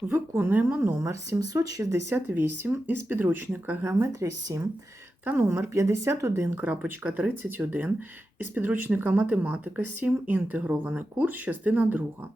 Виконуємо номер 768 із підручника Геометрія 7 та номер 51.31 із підручника Математика 7. Інтегрований курс, частина 2.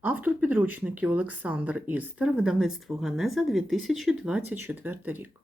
Автор підручників Олександр Істер, видавництво Генеза 2024 рік.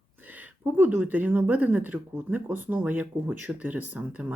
Побудуйте рівнобедрений трикутник, основа якого 4 см,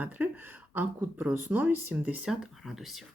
а кут при основі 70 градусів.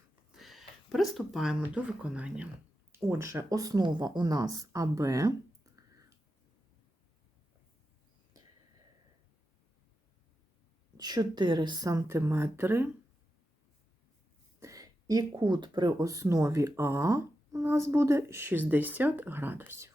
Приступаємо до виконання. Отже, основа у нас АБ. Чотири сантиметри. І кут при основі А у нас буде 60 градусів.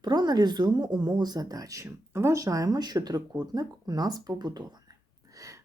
Проаналізуємо умову задачі. Вважаємо, що трикутник у нас побудований.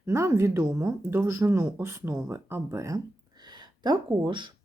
Нам відомо довжину основи АБ, також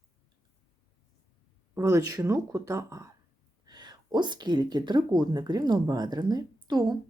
величину кута А. Оскільки трикутник рівнобедрений, то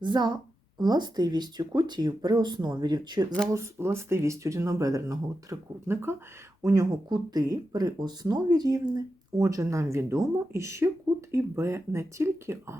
за властивістю кутів при основі чи за властивістю рівнобедреного трикутника у нього кути при основі рівні. Отже, нам відомо іще кут і Б, не тільки А.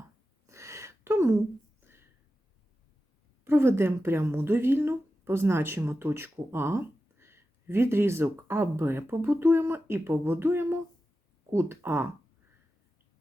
Тому проведемо пряму довільну, позначимо точку А, відрізок АБ побудуємо і побудуємо кут А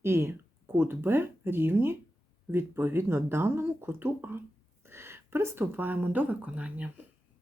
і кут Б рівні відповідно даному куту А. Приступаємо до виконання.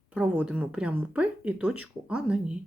Проводимо пряму П і точку А на ній.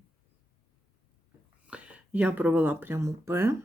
Я провела пряму П,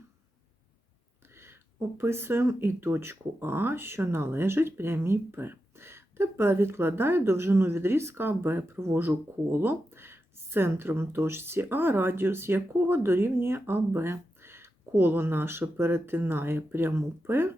описуємо і точку А, що належить прямій П. Тепер відкладаю довжину відрізка АБ, провожу коло з центром точці А, радіус якого дорівнює АБ. Коло наше перетинає пряму П,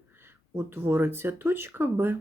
утвориться точка Б.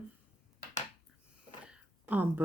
АБ,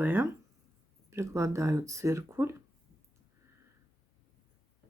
прикладаю циркуль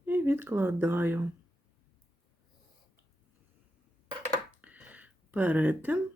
і відкладаю перетин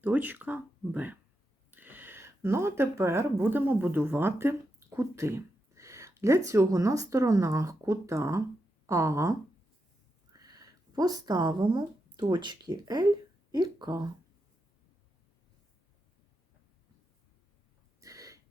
точка Б. Ну, а тепер будемо будувати кути. Для цього на сторонах кута А поставимо точки L і К.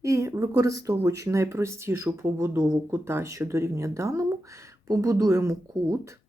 І використовуючи найпростішу побудову кута, що дорівнює даному, побудуємо кут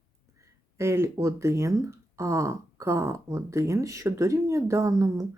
L1, АК1, що дорівнює даному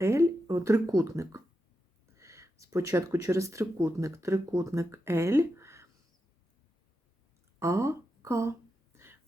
L, трикутник. Спочатку через трикутник, трикутник L, АК.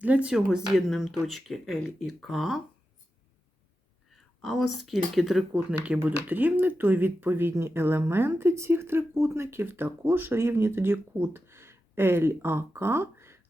Для цього з'єднуємо точки L і К. А оскільки трикутники будуть рівні, то відповідні елементи цих трикутників також рівні. Тоді кут LAK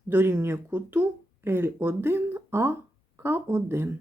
дорівнює куту L1AK1.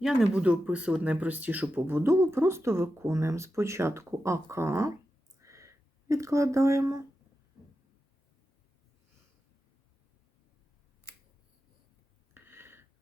Я не буду описувати найпростішу побудову, просто виконуємо спочатку АК, відкладаємо.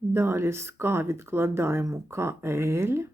Далі з К відкладаємо КЛ.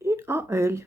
І АЛ.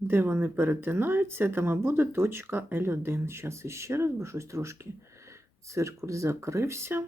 Де вони перетинаються, там і буде точка L1. Зараз іще раз, бо щось трошки циркуль закрився.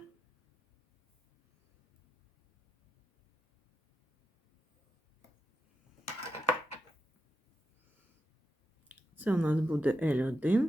Це у нас буде L1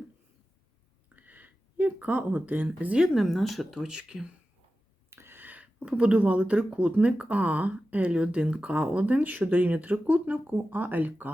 і К1. З'єднуємо наші точки. Ми побудували трикутник А L1К1, що дорівнює трикутнику АЛК.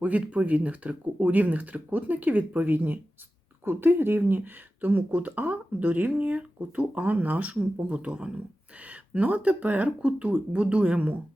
У відповідних у рівних трикутників відповідні кути рівні, тому кут А дорівнює куту А нашому побудованому. Ну, а тепер куту... будуємо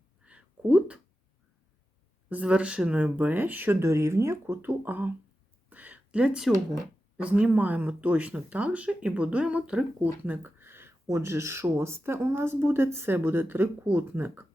кут з вершиною Б, що дорівнює куту А. Для цього знімаємо точно так же і будуємо трикутник. Отже, шосте у нас буде, це буде трикутник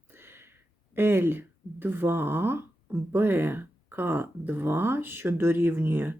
L2, BK2, що дорівнює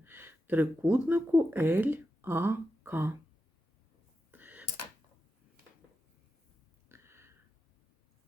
трикутнику LAK.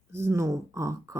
Знов АК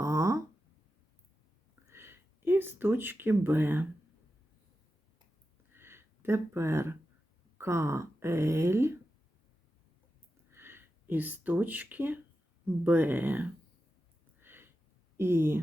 і з точки Б. Тепер КЛ із точки Б і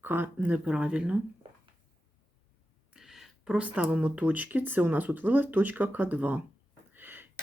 К неправильно. Проставимо точки. Це у нас утворилась точка К2.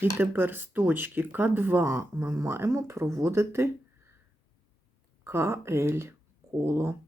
І тепер з точки К2 ми маємо проводити КЛ коло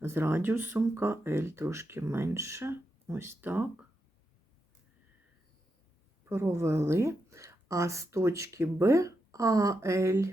з радіусом КЛ трошки менше. Ось так. Провели. А з точки Б АЛ,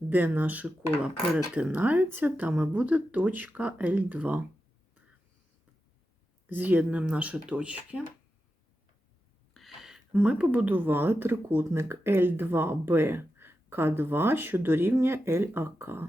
де наші кола перетинаються, там і буде точка Л2. З'єднуємо наші точки. Ми побудували трикутник L2B К2, що дорівнює LAK.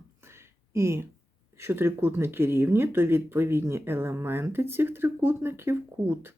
І якщо трикутники рівні, то відповідні елементи цих трикутників кут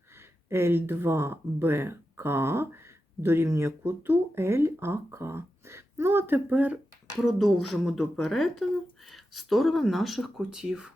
L2BK дорівнює куту LAK. Ну, а тепер продовжимо до перетину сторони наших кутів.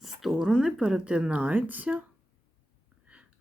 Сторони перетинаються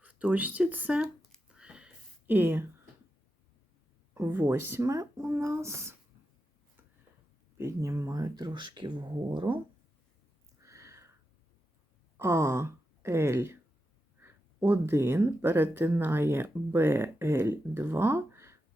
в точці С. І восьме у нас піднімаю трошки вгору. А L1 перетинає BL2,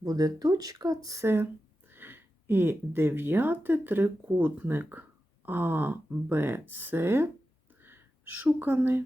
буде точка С. І дев'ятий трикутник ABC шуканий.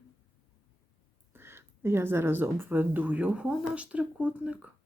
Я зараз обведу його, наш трикутник.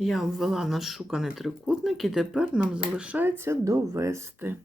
Я обвела наш шуканий трикутник, і тепер нам залишається довести.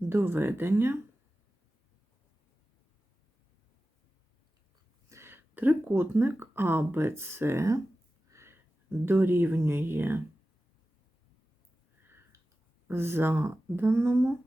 Доведення. Трикутник АБЦ дорівнює заданому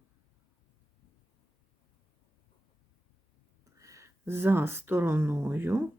за стороною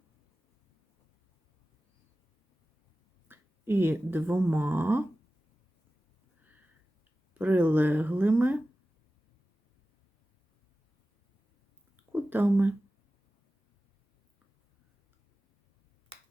і двома прилеглими кутами.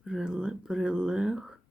Прилег.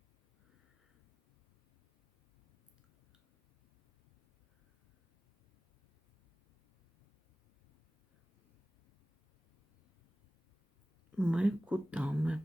Ми кутами.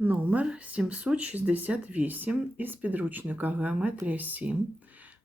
Номер 768 із підручника Геометрія 7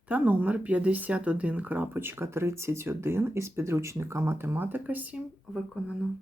та номер 51.31 із підручника Математика 7 виконано.